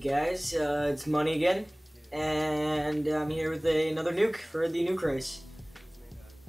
guys, uh, it's Money again, and I'm here with a, another nuke for the nuke race.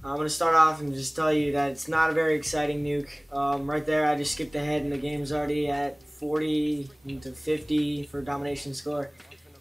I'm going to start off and just tell you that it's not a very exciting nuke. Um, right there, I just skipped ahead and the game's already at 40 to 50 for domination score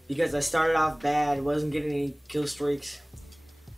because I started off bad, wasn't getting any kill streaks.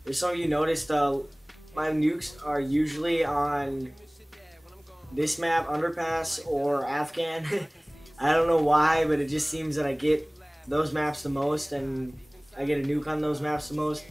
If some of you noticed, uh, my nukes are usually on this map, Underpass, or Afghan. I don't know why, but it just seems that I get those maps the most, and I get a nuke on those maps the most.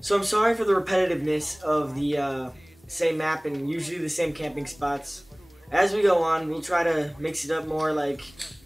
So I'm sorry for the repetitiveness of the uh, same map and usually the same camping spots. As we go on, we'll try to mix it up more, like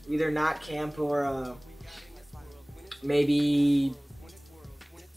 either not camp or uh, maybe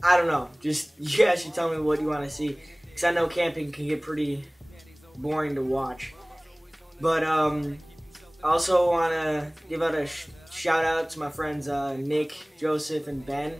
I don't know. Just you guys should tell me what you want to see, because I know camping can get pretty boring to watch. But um, I also want to give out a sh shout out to my friends uh, Nick, Joseph, and Ben.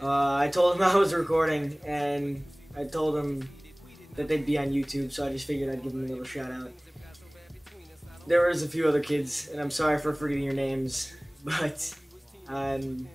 Uh, I told them I was recording, and I told them that they'd be on YouTube, so I just figured I'd give them a little shout out. There was a few other kids, and I'm sorry for forgetting your names, but um,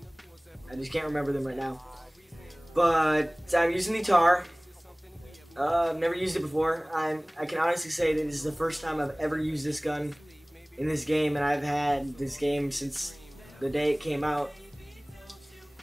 I just can't remember them right now. But I'm using the TAR. Uh, I've never used it before. I'm, I can honestly say that this is the first time I've ever used this gun in this game, and I've had this game since the day it came out.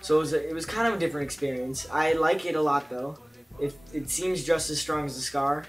So it was, a, it was kind of a different experience. I like it a lot, though. It, it seems just as strong as the Scar.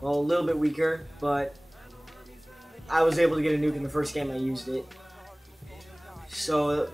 Well, a little bit weaker, but I was able to get a nuke in the first game I used it. So,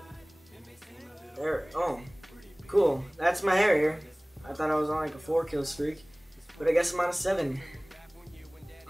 there, oh, cool. That's my Harrier. I thought I was on like a four kill streak, but I guess I'm on a seven.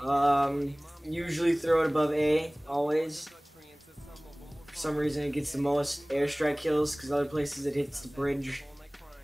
Um, usually throw it above A, always. For some reason it gets the most airstrike kills, because other places it hits the bridge,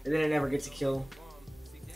and then it never gets a kill.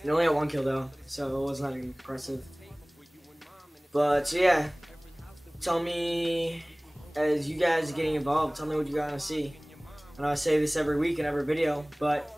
It only had one kill though, so it was not impressive. But, yeah, tell me, as you guys are getting involved, tell me what you want to see. And I say this every week in every video, but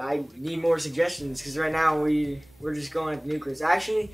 I need more suggestions because right now we we're just going at. I actually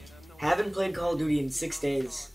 haven't played Call of Duty in six days.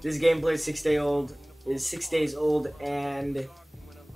This gameplay is six day old is six days old, and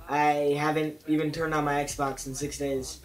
I haven't even turned on my Xbox in six days.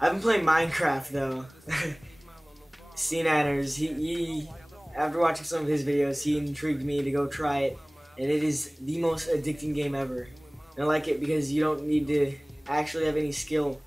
I've been playing Minecraft though. C9ers, he, he after watching some of his videos, he intrigued me to go try it, and it is the most addicting game ever. And I like it because you don't need to actually have any skill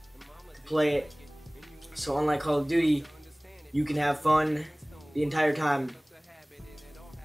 to play it. So unlike Call of Duty, you can have fun the entire time.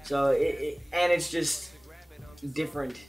So it, it, and it's just different.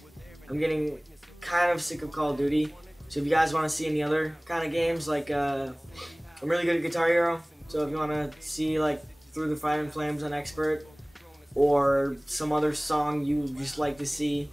I'm getting kind of sick of Call of Duty. So if you guys want to see any other kind of games, like uh, I'm really good at Guitar Hero. So if you want to see like Through the Fire and Flames on Expert, or some other song you just like to see,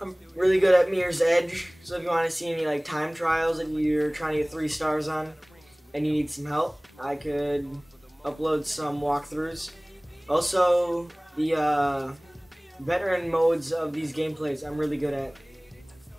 I'm really good at Mirror's Edge. So if you want to see any like time trials that you're trying to get three stars on, and you need some help, I could upload some walkthroughs. Also, the uh, veteran modes of these gameplays I'm really good at.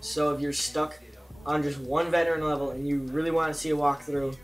So if you're stuck on just one veteran level and you really want to see a walkthrough,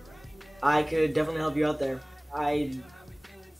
I could definitely help you out there. I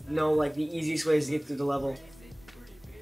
know like the easiest ways to get through the level.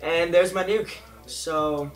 And there's my nuke. So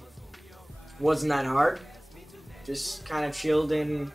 wasn't that hard. Just kind of chilled in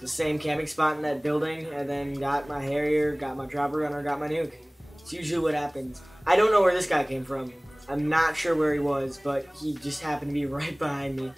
the same camping spot in that building and then got my Harrier, got my chopper gunner, got my nuke. It's usually what happens. I don't know where this guy came from. I'm not sure where he was, but he just happened to be right behind me.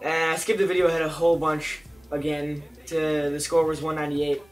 And I skipped the video ahead a whole bunch again to the score was 198.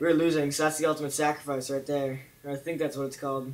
We were losing, so that's the ultimate sacrifice right there. I think that's what it's called.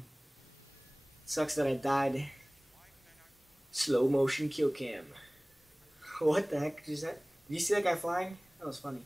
Sucks that I died. Slow motion kill cam. What the heck is that? Did you see that guy flying? That was funny.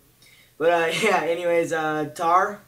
But uh, yeah, anyways, uh, tar,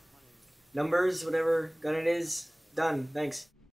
numbers, whatever gun it is, done. Thanks.